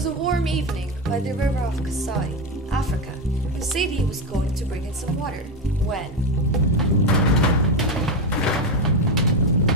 was a warm evening by the river of Kasai, Africa, and Saidy was going to bring in some water when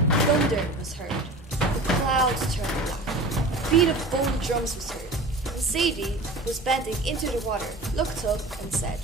thunder was heard. The clouds turned black. Beat of bone drums was heard. And Saidy was bending into the water, looked up, and said,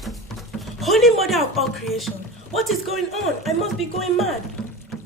Holy Mother of all creation, what is going on? I must be going mad.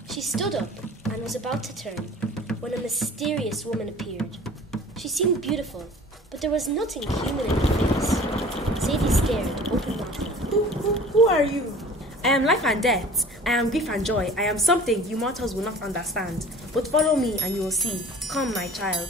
She stood up and was about to turn when a mysterious woman appeared. She seemed beautiful, but there was nothing human in her face. Saidy stared, open mouthed. Who, who, who are you? I am life and death. I am grief and joy. I am something you mortals will not understand. But follow me and you will see. Come, my child.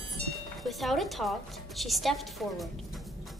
Without a thought, she stepped forward.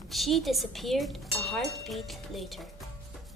She disappeared a heartbeat later.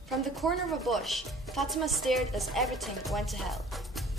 From the corner of a bush, Fatima stared as everything went to hell.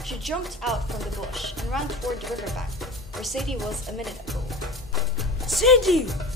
She jumped out from the bush and ran toward the riverbank, where Saidy was a minute ago. Saidy!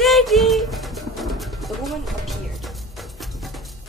Saidy! The woman appeared.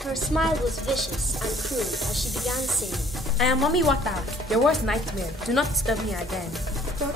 Her smile was vicious and cruel as she began singing. I am Mommy Wata, your worst nightmare. Do not disturb me again. But,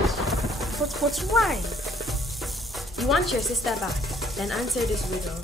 but, but why? You want your sister back? Then answer this riddle.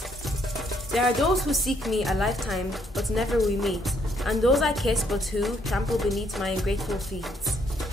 There are those who seek me a lifetime, but never we meet, and those I kiss, but who trample beneath my ungrateful feet.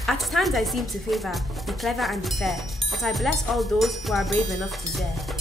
At times I seem to favor the clever and the fair, but I bless all those who are brave enough to dare.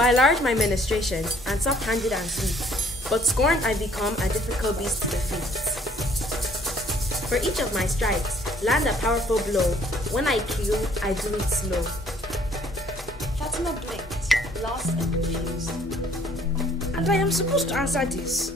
By large my ministrations, and soft-handed and sweet, but scorn I become a difficult beast to defeat. For each of my strikes, land a powerful blow. When I kill, I do it slow. Fatima blinked, lost and confused. And I am supposed to answer this.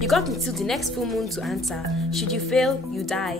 You got until the next full moon to answer. Should you fail, you die.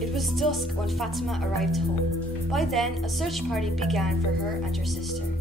It was dusk when Fatima arrived home. By then, a search party began for her and her sister.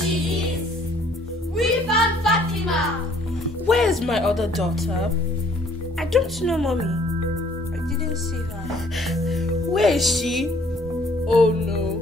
She is. We found Fatima. Where's my other daughter? I don't know, mommy. I didn't see her. Where is she? Oh no.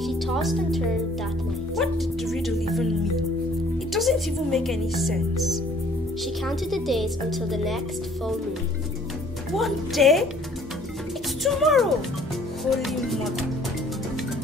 She tossed and turned that night. What did the riddle even mean? It doesn't even make any sense. She counted the days until the next full moon. One day? It's tomorrow. Holy Mother.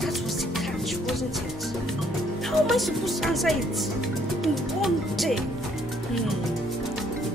That was the catch, wasn't it? How am I supposed to answer it? In one day? Hmm.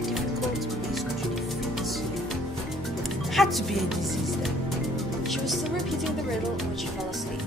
Difficult place to defeat. Had to be a disease then. She was still repeating the riddle when she fell asleep.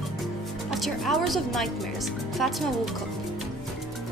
After hours of nightmares, Fatima woke up.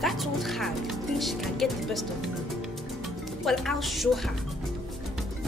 That old hag thinks she can get the best of me. Well, I'll show her.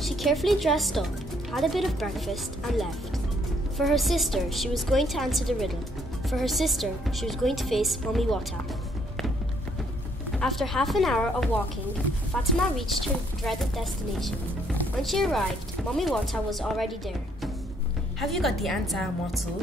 She carefully dressed up, had a bit of breakfast, and left. For her sister, she was going to answer the riddle. For her sister, she was going to face Mummy Wata. After half an hour of walking, Fatima reached her dreaded destination. When she arrived, Mummy Wata was already there. Have you got the answer, mortal?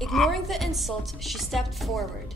Ignoring the insult, she stepped forward.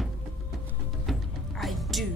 I do.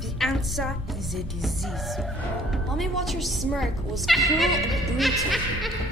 The answer is a disease. Mommy Water's smirk was cruel and brutal.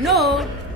no!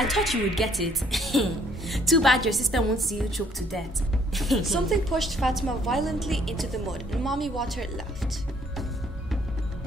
I thought you would get it. Too bad your sister won't see you choke to death. Something pushed Fatima violently into the mud and Mommy Water left.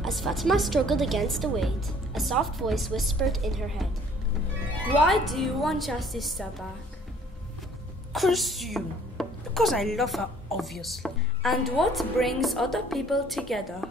As Fatima struggled against the weight, a soft voice whispered in her head. Why do you want your sister back? Curse you. Because I love her, obviously. And what brings other people together?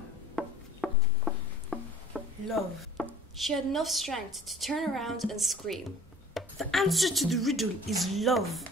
Love. She had enough strength to turn around and scream. The answer to the riddle is love.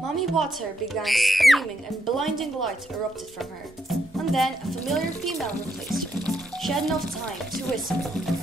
Mommy Water began screaming and blinding light erupted from her. And then a familiar female replaced her. She had enough time to whisper,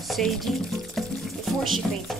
Saidy, before she fainted.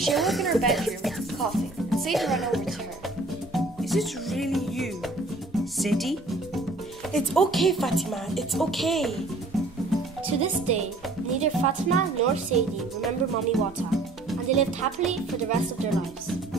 She awoke in her bedroom, coughing, and Saidy ran over to her. is it really you? Saidy? It's okay, Fatima. It's okay. To this day, neither Fatima nor Saidy remember Mummy Wata, and they lived happily for the rest of their lives.